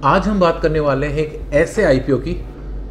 आज हम बात करने वाले हैं एक ऐसे आईपीओ की,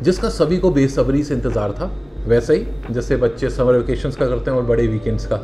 जिसका सभी को बेसब्री से इंतज़ार था। वैसे ही, जैसे बच्चे समर वेकेशंस का करते हैं और बड़े वीकेंड्स का।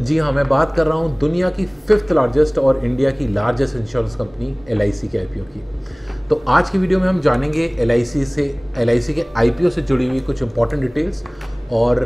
जी हाँ मैं बात कर रहा हूँ दुनिया की फिफ्थ लार्जेस्ट और इंडिया की लार्जेस्ट इंश्योरेंस कंपनी LIC के आईपीओ की। तो आज की वीडियो में हम जानेंगे LIC से LIC के आईपीओ से जुड़ी हुई कुछ इंपॉर्टेंट डिटेल्स और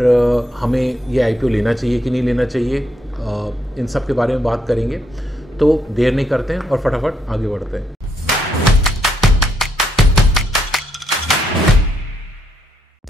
हमें ये आई लेना चाहिए कि नहीं लेना चाहिए इन सब के बारे में बात करेंगे। तो देर नहीं करते हैं और फटाफट आगे बढ़ते हैं।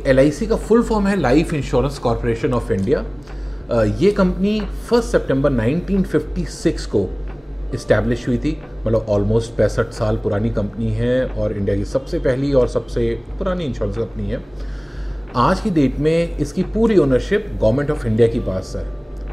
LIC का फुल फॉर्म है life insurance corporation of India ये कंपनी फ़र्स्ट सितंबर 1956 को इस्टेब्लिश हुई थी। मतलब ऑलमोस्ट पैंसठ साल पुरानी कंपनी है और इंडिया की सबसे पहली और सबसे पुरानी इंश्योरेंस कंपनी है। आज की डेट में इसकी पूरी ओनरशिप गवर्नमेंट ऑफ़ इंडिया की पास है।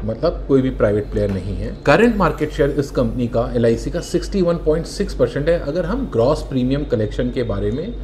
मतलब कोई भी प्राइवेट प्लेयर नहीं है। करंट मार्केट शेयर इस कंपनी का LIC का 61.6 परसेंट है। अगर हम ग्रॉस प्रीमियम कलेक्शन के बारे में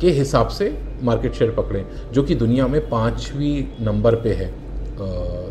के हिसाब से मार्केट शेयर पकड़ें, जो कि दुनिया में पाँचवीं नंबर पे है।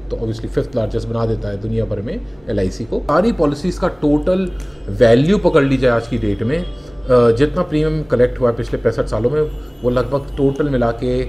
तो ऑब्वियसली फिफ्थ लार्जेस्ट बना देता है दुनिया भर में एलआईसी को। सारी पॉलिसीज़ का टोटल वैल्यू पकड़ ली जाए आज की डेट में। जितना प्रीमियम कलेक्ट हुआ है पिछले पैंसठ सालों में, वो लगभग टोटल मिला के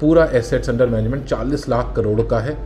पूरा assets under management 40 lakh crore का है,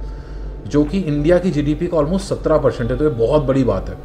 जो कि इंडिया की जीडीपी का ऑलमोस्ट 17 परसेंट है तो ये बहुत बड़ी बात है।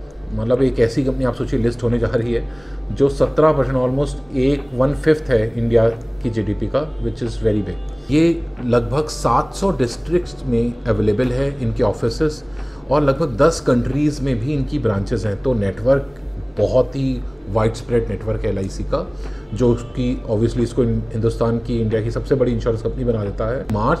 मतलब एक ऐसी कंपनी आप सोचिए लिस्ट होने जा रही है, जो 17 परसेंट ऑलमोस्ट एक वन फिफ्थ है इंडिया की जीडीपी का विच इज़ वेरी बिग ये लगभग 700 डिस्ट्रिक्ट्स में अवेलेबल है इनके ऑफ़िस और लगभग 10 कंट्रीज़ में भी इनकी ब्रांचेज हैं। तो नेटवर्क बहुत ही वाइड स्प्रेड नेटवर्क है LIC का, जो कि ऑब्वियसली इसको हिंदुस्तान की इंडिया की सबसे बड़ी इंश्योरेंस कंपनी बना देता है। मार्च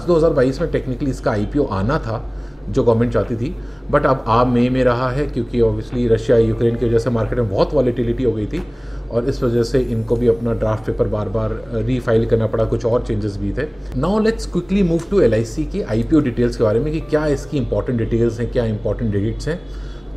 2022 में टेक्निकली इसका आईपीओ आना था, जो गवर्नमेंट चाहती थी बट अब आ मई में रहा है, क्योंकि ऑब्वियसली रशिया यूक्रेन की वजह से मार्केट में बहुत वॉलीटिलिटी हो गई थी, और इस वजह से इनको भी अपना ड्राफ्ट पेपर बार बार रीफाइल करना पड़ा, कुछ और चेंजेस भी थे। Now let's quickly move to LIC की आईपीओ डिटेल्स के बारे में, कि क्या इसकी इंपॉर्टेंट डिटेल्स हैं, क्या इंपॉर्टेंट डिजिट्स हैं।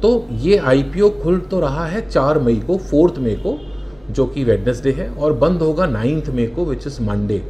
तो ये आईपीओ खुल तो रहा है चार मई को, फोर्थ मई को, जो कि वेडनेसडे है, और बंद होगा नाइन्थ मई को which is Monday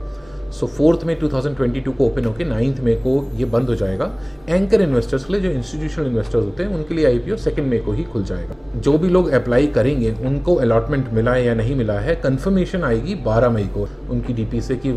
so fourth में 2022 को ओपन होकर नाइन्थ मे को ये बंद हो जाएगा। एंकर इन्वेस्टर्स के लिए जो इंस्टीट्यूशनल इन्वेस्टर्स होते हैं, उनके लिए आईपीओ सेकंड मे को ही खुल जाएगा। जो भी लोग अप्लाई करेंगे, उनको अलॉटमेंट मिला है या नहीं मिला है कंफर्मेशन आएगी 12 मई को। उनकी डीपी से कि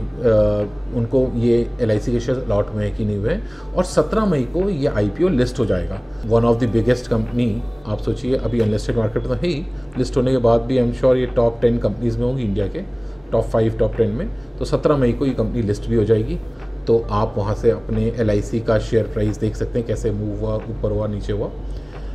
उनको ये एल आई सी के शेयर अलॉट हुए हैं कि नहीं हुए और सत्रह मई को ये आई पी ओ लिस्ट हो जाएगा। One of the biggest company आप सोचिए, अभी अनलिस्टेड मार्केट में ही लिस्ट होने के बाद भी आई एम श्योर ये टॉप टेन कंपनीज़ में होगी इंडिया के। टॉप फाइव टॉप टेन में तो सत्रह मई को ये कंपनी लिस्ट भी हो जाएगी। तो आप वहाँ से अपने एलआईसी का शेयर प्राइस देख सकते हैं, कैसे मूव हुआ, ऊपर हुआ, नीचे हुआ।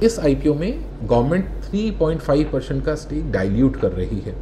इस आईपीओ में गवर्नमेंट 3.5 परसेंट का स्टेक डाइल्यूट कर रही है।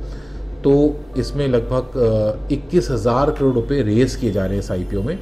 तो इसमें लगभग इक्कीस हज़ार करोड़ रुपए रेज किए जा रहे हैं इस आईपीओ में।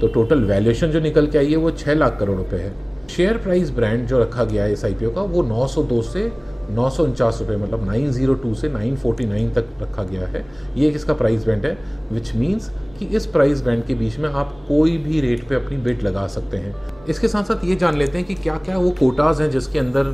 तो टोटल वैल्यूएशन जो निकल के आई है, वो छः लाख करोड़ रुपए है। शेयर प्राइस ब्रांड जो रखा गया है इस आईपीओ का, वो 902 से नौ सौ उनचास रुपये मतलब नाइन ज़ीरो टू से नाइन फोर्टी नाइन तक रखा गया है। ये इसका प्राइस बैंड है? विच मीन्स कि इस प्राइस बैंड के बीच में आप कोई भी रेट पे अपनी बिड लगा सकते हैं। इसके साथ साथ ये जान लेते हैं कि क्या क्या वो कोटाज हैं जिसके अंदर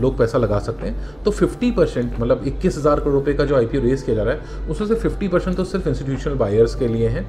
लोग पैसा लगा सकते हैं। तो 50 परसेंट मतलब इक्कीस हज़ार करोड़ रुपये का जो आई रेस किया जा रहा है उसमें से 50 परसेंट तो सिर्फ़ इंस्टीट्यूशनल बायर्स के लिए हैं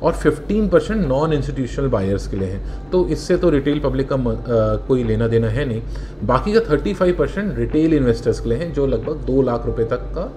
और 15 परसेंट नॉन इंस्टीट्यूशनल बायर्स के लिए हैं। तो इससे तो रिटेल पब्लिक का आ, कोई लेना देना है नहीं। बाकी का थर्टी परसेंट रिटेल इन्वेस्टर्स के लिए हैं जो लगभग दो लाख रुपये तक का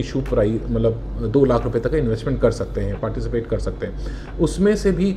इशू प्राइस मतलब दो लाख रुपए तक का इन्वेस्टमेंट कर सकते हैं पार्टिसिपेट कर सकते हैं। उसमें से भी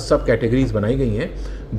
सब कैटेगरीज बनाई गई हैं।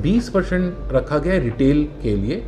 20 परसेंट रखा गया है रिटेल के लिए।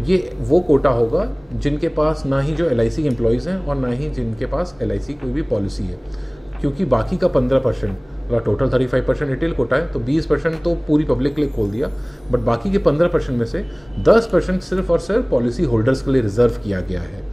ये वो कोटा होगा जिनके पास ना ही जो एल आई सी एम्प्लॉयज़ हैं और ना ही जिनके पास एल आई सी कोई भी पॉलिसी है। क्योंकि बाकी का 15 परसेंट मतलब टोटल 35 परसेंट रिटेल कोटा है तो 20 परसेंट तो पूरी पब्लिक के लिए खोल दिया। बट बाकी के 15 परसेंट में से 10 परसेंट सिर्फ़ और सिर्फ़ पॉलिसी होल्डर्स के लिए रिज़र्व किया गया है।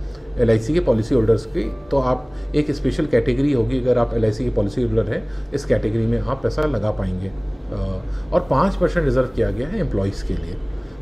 एलआईसी के पॉलिसी होल्डर्स की तो आप एक स्पेशल कैटेगरी होगी अगर आप एलआईसी के पॉलिसी होल्डर हैं, इस कैटेगरी में आप पैसा लगा पाएँगे। और पाँच परसेंट रिज़र्व किया गया है एम्प्लॉयज़ के लिए।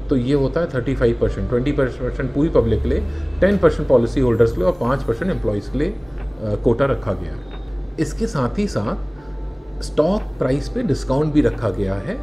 तो ये होता है thirty five percent twenty percent पूरी पब्लिक के लिए टेन परसेंट पॉलिसी होल्डर्स के लिए और पाँच परसेंट एम्प्लॉयज़ के लिए कोटा रखा गया है। इसके साथ ही साथ स्टॉक प्राइस पे डिस्काउंट भी रखा गया है।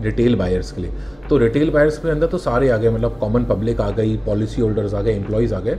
रिटेल बायर्स के लिए। तो रिटेल बायर्स के अंदर तो सारे आ गए मतलब कॉमन पब्लिक आ गई पॉलिसी होल्डर्स आ गए एम्प्लॉयज़ आ गए।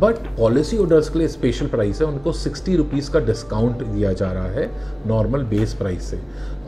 बट पॉलिसी होल्डर्स के लिए स्पेशल प्राइस है, उनको सिक्सटी रुपीज़ का डिस्काउंट दिया जा रहा है नॉर्मल बेस प्राइस से।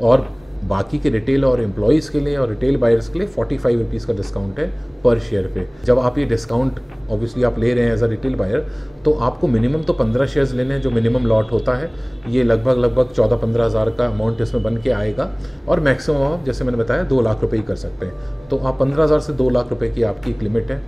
और बाकी के रिटेल और एम्प्लॉयज़ के लिए और रिटेल बायर्स के लिए फोर्टी फाइव रुपीज़ का डिस्काउंट है पर शेयर पे। जब आप ये डिस्काउंट ऑब्वियसली आप ले रहे हैं एज अ रिटेल बायर तो आपको मिनिमम तो पंद्रह शेयर्स लेने हैं जो मिनिमम लॉट होता है। ये लगभग लगभग चौदह पंद्रह हज़ार का अमाउंट इसमें बन के आएगा और मैक्सिमम आप, जैसे मैंने बताया, दो लाख रुपये ही कर सकते हैं। तो आप पंद्रह हज़ार से दो लाख रुपये की आपकी एक लिमिट है।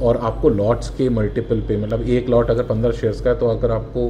और आपको लॉट्स के मल्टीपल पे मतलब एक लॉट अगर पंद्रह शेयर्स का है तो अगर आपको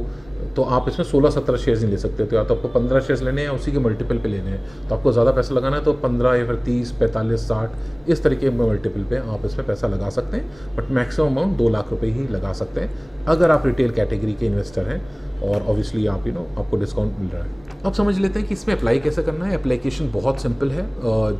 तो आप इसमें सोलह, सत्रह शेयर्स नहीं ले सकते तो या तो आपको पंद्रह शेयर्स लेने हैं, उसी के मल्टीपल पे लेने हैं। तो आपको ज़्यादा पैसा लगाना है तो पंद्रह या फिर तीस, पैंतालीस, साठ, इस तरीके के मल्टीपल पे आप इसमें पैसा लगा सकते हैं बट मैक्सिमम अमाउंट दो लाख रुपये ही लगा सकते हैं, अगर आप रिटेल कैटेगरी के इन्वेस्टर हैं, और ऑब्वियसली आप यू नो आपको डिस्काउंट मिल रहा है। अब समझ लेते हैं कि इसमें अप्लाई कैसे करना है। एप्लीकेशन बहुत सिंपल है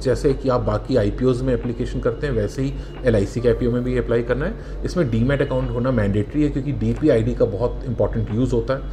जैसे कि आप बाकी आई में एप्लीकेशन करते हैं, वैसे ही एलआईसी के आईपीओ में भी अप्लाई करना है। इसमें डीमेट अकाउंट होना मैंडेटरी है, क्योंकि डी पी का बहुत इंपॉर्टेंट यूज़ होता है।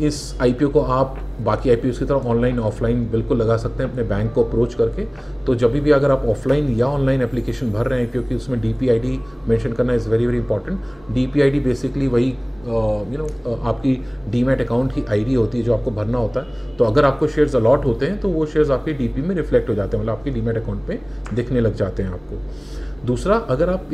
इस आईपीओ को आप बाकी आई की तरह ऑनलाइन ऑफलाइन बिल्कुल लगा सकते हैं, अपने बैंक को अप्रोच करके। तो जब भी अगर आप ऑफलाइन या ऑनलाइन एप्लीकेशन भर रहे हैं, क्योंकि उसमें D P I D mention करना is very very important D P I D basically वही यू नो आपकी डीमेट अकाउंट की आईडी होती है जो आपको भरना होता है। तो अगर आपको शेयर्स अलॉट होते हैं तो वो शेयर्स आपके डीपी में रिफ्लेक्ट हो जाते हैं मतलब आपके डीमेट अकाउंट पर दिखने लग जाते हैं आपको। दूसरा, अगर आप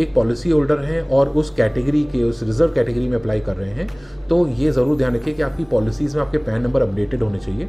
एक पॉलिसी होल्डर हैं और उस कैटेगरी के, उस रिज़र्व कैटेगरी में अप्लाई कर रहे हैं तो ये ज़रूर ध्यान रखिए कि आपकी पॉलिसीज़ में आपके पैन नंबर अपडेटेड होने चाहिए।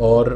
और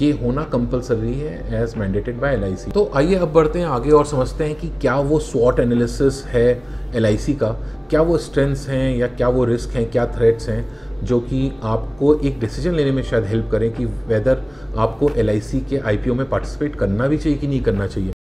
ये होना कंपलसरी है एज मैंडेटेड बाय एलआईसी तो आइए अब बढ़ते हैं, आगे और समझते हैं कि क्या वो स्वॉट एनालिसिस है LIC का, क्या वो स्ट्रेंथ्स हैं या क्या वो रिस्क हैं, क्या थ्रेट्स हैं, जो कि आपको एक डिसीज़न लेने में शायद हेल्प करें कि वेदर आपको LIC के IPO में पार्टिसिपेट करना भी चाहिए कि नहीं करना चाहिए।